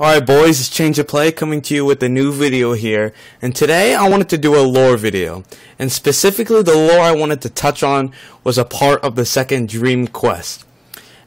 Alright boys, it's Change of Play coming to you with a new video here, and today I wanted to do a lore video, and specifically the lore I wanted to touch on was a part of the second Dream Quest.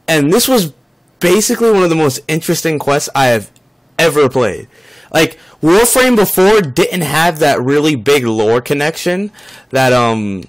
And this was basically one of the most interesting quests I have ever played. Like, Warframe before didn't have that really big lore connection that, um,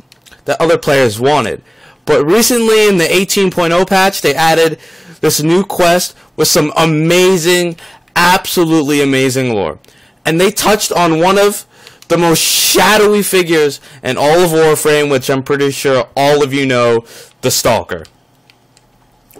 that other players wanted. But recently in the 18.0 patch, they added this new quest with some amazing absolutely amazing lore. And they touched on one of the most shadowy figures in all of Warframe, which I'm pretty sure all of you know, the Stalker.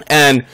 And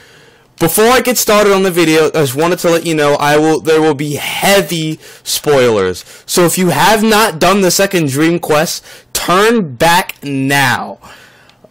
before I get started on the video, I just wanted to let you know I will there will be heavy spoilers. So if you have not done the second Dream Quest, turn back now.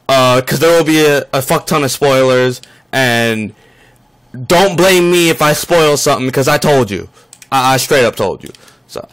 Uh, cause there will be a, a fuck ton of spoilers and don't blame me if I spoil something because I told you. I, I straight up told you. So,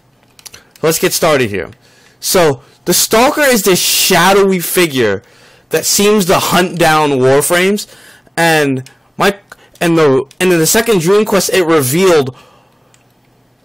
let's get started here. So, the Stalker is this shadowy figure that seems to hunt down Warframes, and my and the and in the second Dream Quest it revealed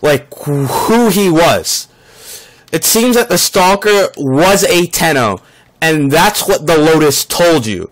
like who he was. It seems that the Stalker was a Tenno, and that's what the Lotus told you,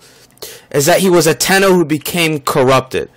is that he was a Tenno who became corrupted.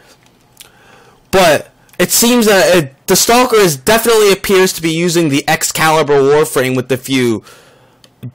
But it seems that it, the Stalker is definitely appears to be using the Excalibur Warframe with a few,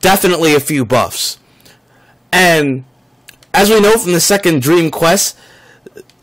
definitely a few buffs. And as we know from the second Dream Quest,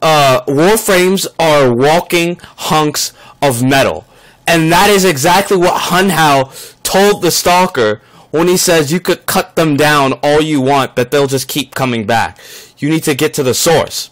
uh, Warframes are walking hunks of metal. And that is exactly what Hunhow told the Stalker when he says you could cut them down all you want, but they'll just keep coming back. You need to get to the source.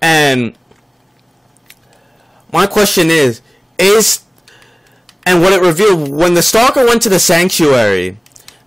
And my question is, is and what it revealed when the stalker went to the sanctuary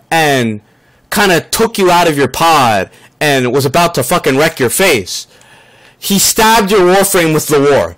and kind of took you out of your pod and was about to fucking wreck your face, he stabbed your warframe with the war.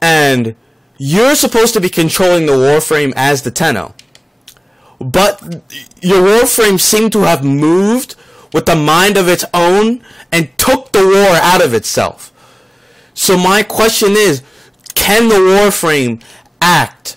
And you're supposed to be controlling the warframe as the Tenno. But your warframe seemed to have moved with a mind of its own and took the war out of itself. So my question is, can the Warframe act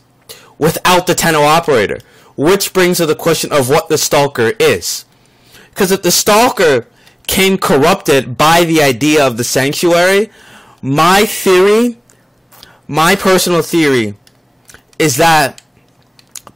without the Tenno operator? Which brings to the question of what the Stalker is. Because if the Stalker came corrupted by the idea of the Sanctuary, my theory, my personal theory, is that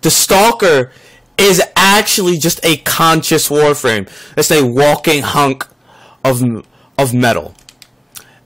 the Stalker is actually just a conscious Warframe. It's a walking hunk of, of metal.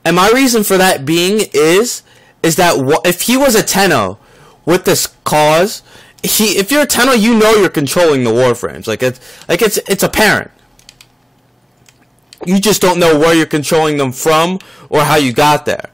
And my reason for that being is is that if he was a Tenno with this cause, he if you're a Tenno, you know you're controlling the warframes. Like it's like it's it's apparent. You just don't know where you're controlling them from or how you got there.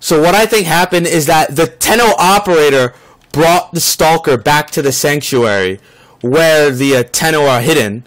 So what I think happened is that the Tenno operator brought the Stalker back to the sanctuary where the uh, Tenno are hidden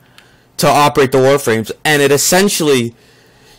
to operate the warframes, and it essentially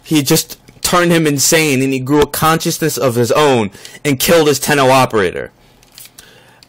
he just turned him insane and he grew a consciousness of his own and killed his Tenno operator.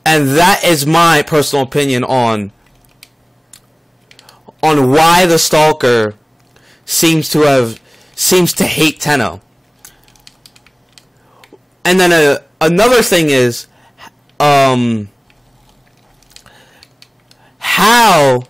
And that is my personal opinion on on why the stalker seems to have seems to hate Tenno. And then a, another thing is um how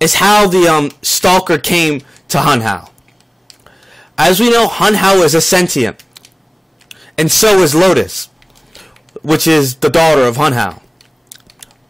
is how the um, Stalker came to Hunhow. As we know, Hunhow is a sentient, and so is Lotus, which is the daughter of Hunhow.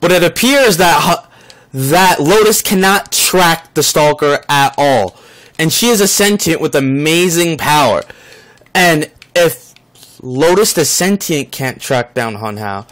But it appears that that Lotus cannot track the Stalker at all, and she is a sentient with amazing power. And if Lotus the sentient can't track down Hunhow,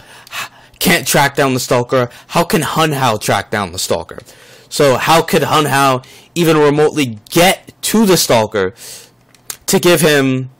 can't track down the Stalker, how can Hunhow track down the Stalker? So how could Hunhow even remotely get to the Stalker to give him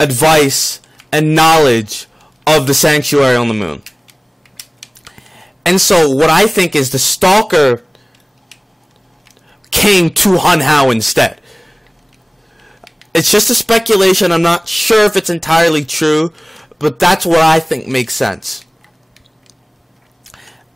advice and knowledge of the sanctuary on the moon? And so what I think is the Stalker came to Hunhow instead. It's just a speculation. I'm not sure if it's entirely true, but that's what I think makes sense.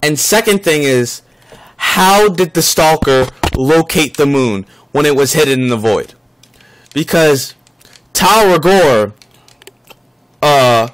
And second thing is, how did the stalker locate the moon when it was hidden in the void? Because Tal R'Gor uh,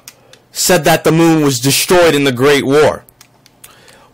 said that the moon was destroyed in the Great War.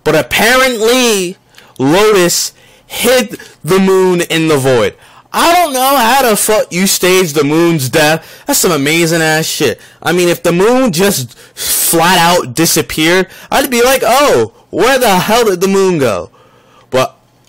But apparently, Lotus hid the moon in the void. I don't know how the fuck you staged the moon's death. That's some amazing ass shit. I mean, if the moon just flat out disappeared, I'd be like, oh, where the hell did the moon go?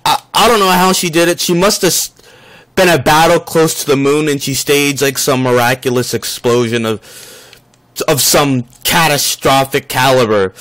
I, I don't know how she did it. She must have been a battle close to the moon and she staged like some miraculous explosion of of some catastrophic caliber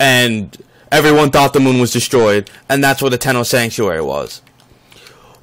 and everyone thought the moon was destroyed and that's where the Tenno Sanctuary was.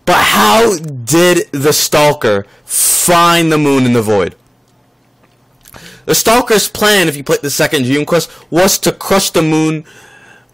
But how did the Stalker find the moon in the void? The Stalker's plan, if you played the second Dream Quest, was to crush the moon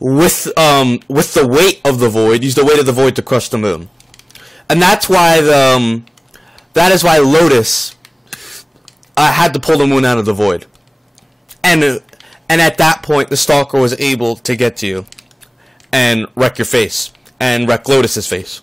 with um with the weight of the void. Use the weight of the void to crush the moon, and that's why the um, that is why Lotus uh, had to pull the moon out of the void, and and at that point the Stalker was able to get to you and wreck your face and wreck Lotus's face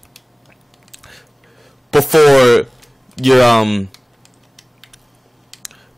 before your um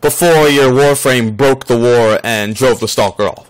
before your warframe broke the war and drove the stalker off.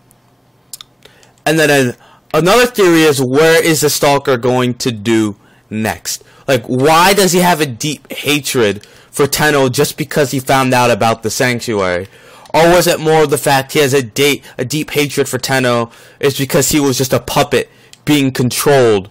And then another theory is where is the stalker going to do next? Like why does he have a deep hatred for Tenno just because he found out about the sanctuary? Or was it more the fact he has a date a deep hatred for Tenno is because he was just a puppet being controlled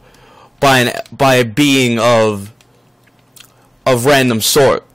by an by a being of of random sort.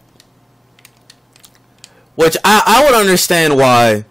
Which I, I would understand why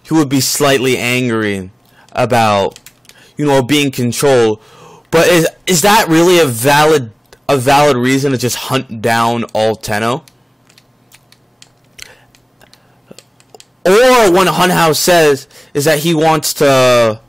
he would be slightly angry about, you know, being controlled. But is is that really a valid a valid reason to just hunt down all Tenno? Or what Hunhow says is that he wants to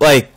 like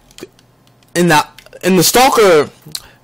in that in the Stalker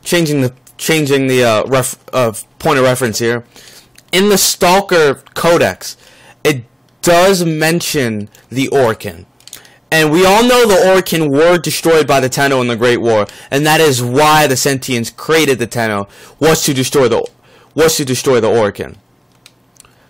changing the changing the uh, ref, uh, point of reference here. In the Stalker Codex, it does mention the Orokin. And we all know the Orokin were destroyed by the Tenno in the Great War, and that is why the Sentients created the Tenno was to destroy the was to destroy the Orokin.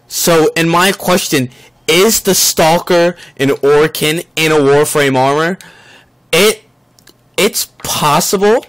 So, in my question, is the Stalker an Orokin in a Warframe armor? It it's possible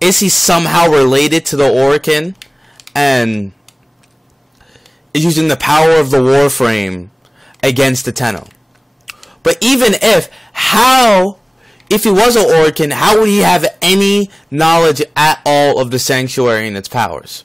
is he somehow related to the Orokin and is using the power of the Warframe against the Tenno? But even if, how, if he was an Orokin, how would he have any knowledge at all of the Sanctuary and its powers?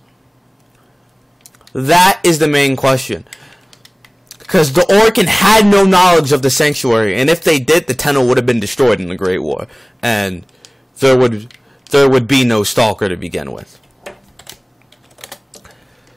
That is the main question. Because the Orokin had no knowledge of the Sanctuary, and if they did, the Tenno would have been destroyed in the Great War. And there would there would be no Stalker to begin with.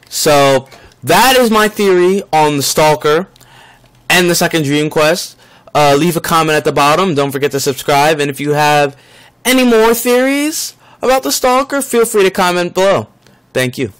So, that is my theory on the Stalker and the second Dream Quest. Uh, leave a comment at the bottom. Don't forget to subscribe. And if you have any more theories about the Stalker, feel free to comment below. Thank you.